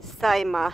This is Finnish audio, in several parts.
Saimaa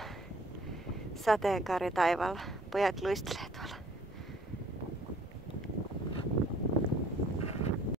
sateenkaari taivaalla. Pojat luistelee tuolla.